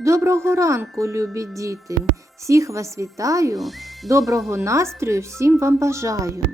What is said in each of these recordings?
Доброго ранку, любі діти! Всіх вас вітаю, доброго настрою всім вам бажаю.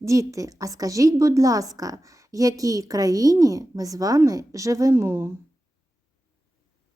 Діти, а скажіть, будь ласка, в якій країні ми з вами живемо?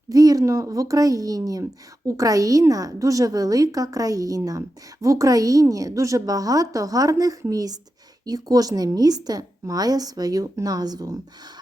Вірно, в Україні. Україна дуже велика країна. В Україні дуже багато гарних міст, і кожне місто має свою назву.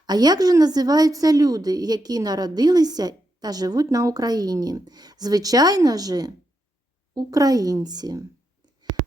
А як же називаються люди, які народилися та живуть на Україні? Звичайно же, українці.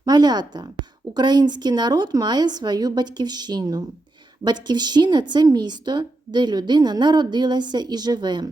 Малята, український народ має свою батьківщину. Батьківщина це місто, де людина народилася і живе,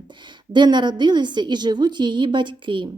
де народилися і живуть її батьки.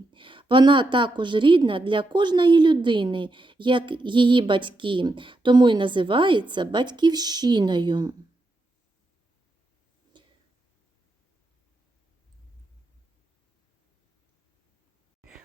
Вона також рідна для кожної людини, як її батьки, тому й називається батьківщиною.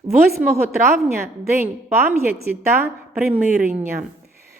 8 травня День пам'яті та примирення.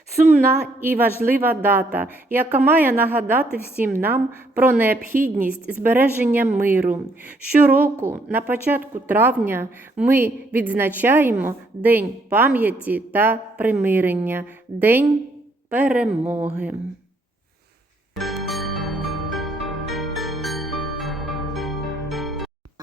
Сумна і важлива дата, яка має нагадати всім нам про необхідність збереження миру. Щороку, на початку травня, ми відзначаємо День пам'яті та примирення, День перемоги.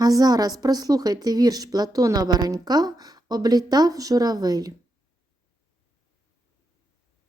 А зараз прослухайте вірш Платона Воронька Облітав журавель.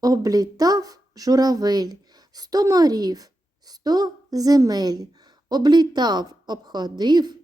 Облітав журавель сто морів, сто земель, облітав, обходив,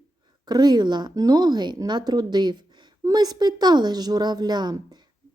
крила, ноги натрудив. Ми спитали журавля,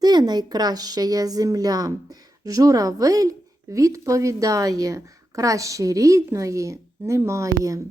де найкраща земля? Журавель відповідає, краще рідної немає.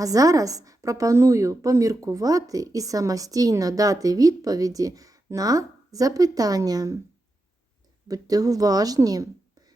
А зараз пропоную поміркувати і самостійно дати відповіді на запитання. Будьте уважні,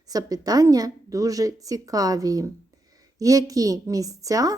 запитання дуже цікаві. Які місця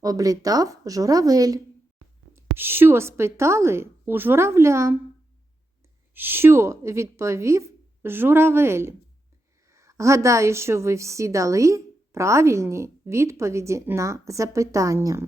облітав журавель? Що спитали у журавля? Що відповів журавель? Гадаю, що ви всі дали правильні відповіді на запитання.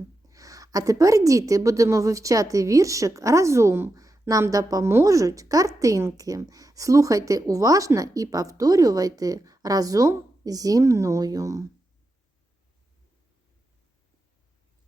А тепер, діти, будемо вивчати віршик разом. Нам допоможуть картинки. Слухайте уважно і повторювайте разом зі мною.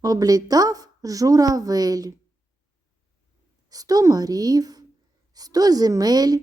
Облітав журавель. Сто морів, сто земель.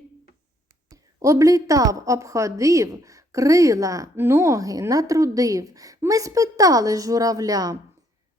Облітав, обходив, крила, ноги натрудив. Ми спитали журавля,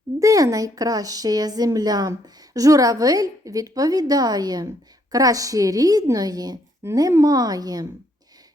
де найкраща земля? Журавель відповідає, краще рідної немає.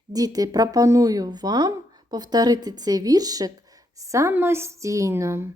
Діти, пропоную вам повторити цей віршик самостійно.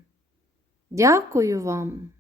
Дякую вам.